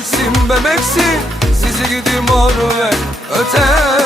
Bebeksin bebeksin Sizi gidim or ver öte.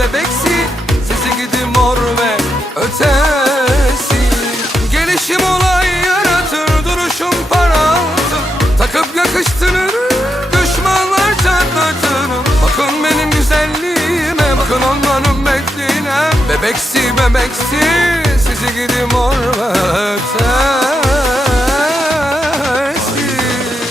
bebeksi Sizi gidi mor ve ötesi. Gelişim olay yaratır duruşum paraltı. Takıp yakıştırır düşmanlar çatlatır. Bakın benim güzelliğime bakın onların bekliğine Bebeksi bebeksi sizi gidi mor ve ötesi.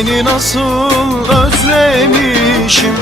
Seni nasıl özlemişim?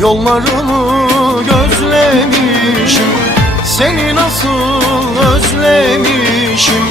Yollarını gözlemişim. Seni nasıl özlemişim?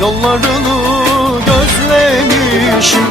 Yollarını gözlemişim.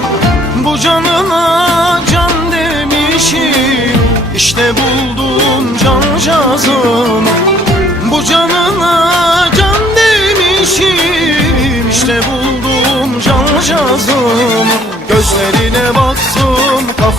Bu canına can demişim. İşte buldum can cazını Bu canına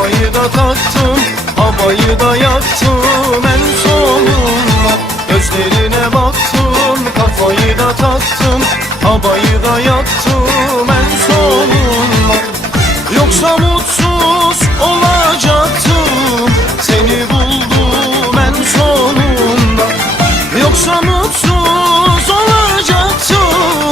Kafayı da taktım, havayı da yaktım. En sonunda gözlerine baktım Kafayı da taktım, havayı da yaktım. En sonunda Yoksa mutsuz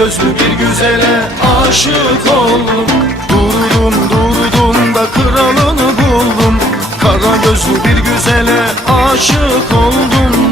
gözlü bir güzele aşık oldum. Durdum durdum da kralını buldum. Kara gözlü bir güzele aşık oldum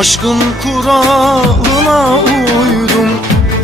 Aşkın kuralına uydum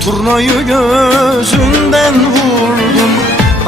Turnayı gözünden vurdum.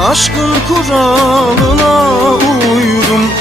Aşkın kuralına uydum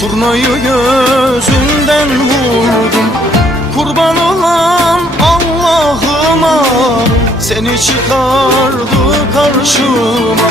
Turnayı gözünden vurdum. Kurban olan Allah'ıma Seni çıkardı karşıma.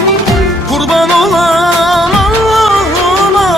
Kurban olan Allah'ıma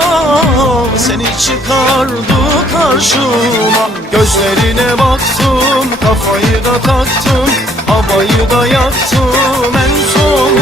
Seni çıkardı karşıma Gözlerine baktım Kafayı da taktım Havayı da yaktım en son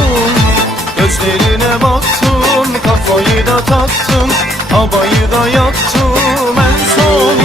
Gözlerine baktım Kafayı da taktım Havayı da yaktım en son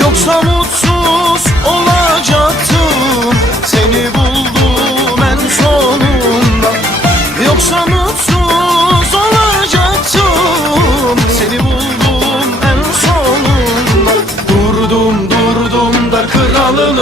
Yoksa mutsuz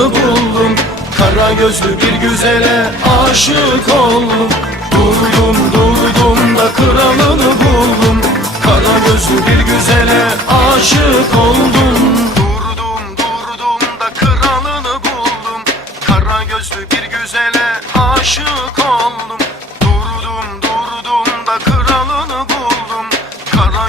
kralını buldum Kara gözlü bir güzele aşık oldum. Durdum durdum da kralını buldum. Kara gözlü bir güzele aşık oldum. Durdum durdum da kralını buldum. Kara gözlü bir güzele aşık oldum. Durdum durdum da kralını buldum. Kara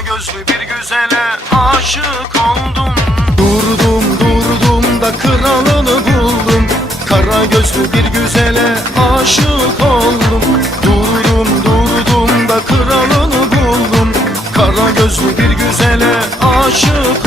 gözlü bir güzele aşık oldum bir güzele aşık oldum. Durdum durdum da kralını buldum. Kara gözlü bir güzele aşık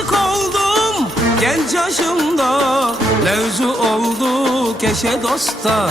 Aşık oldum. Genç yaşımda Mevzu oldu keşe dosta.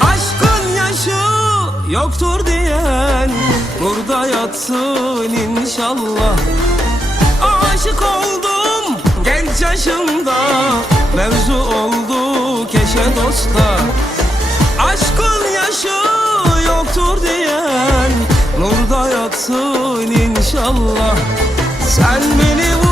Aşkın yaşı yoktur diyen Burada yatsın inşallah. Aşık oldum genç yaşımda Mevzu oldu keşe dosta. Aşkın yaşı yoktur diyen Nurda yatsın inşallah. Sen beni vurdun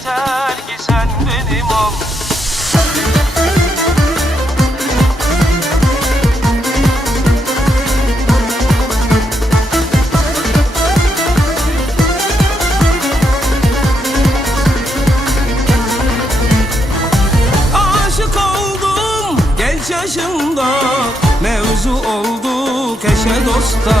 yoksa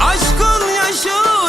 Aşkın yaşı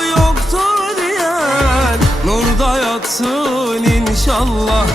yoktur diyen Nurda yatsın inşallah.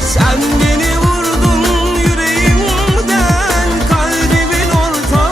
Sen beni vurdun yüreğimden Kalbimin orta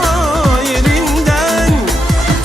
yerinden.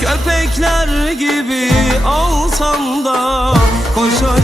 Köpekler gibi alsam da Koşacağım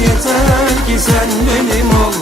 yeter ki sen benim ol.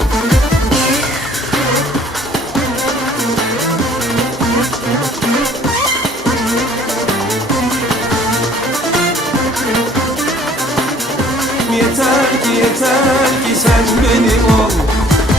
Yeter ki yeter ki sen benim ol.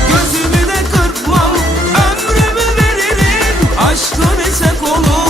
Gözümü de kırpmam ömrümü veririm. Aşkın ise kolum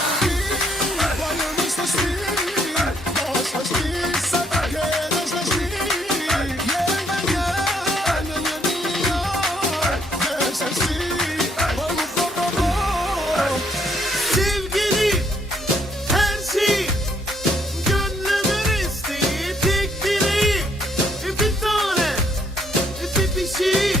see.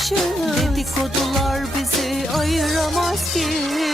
aşığız Dedikodular bizi ayıramaz ki.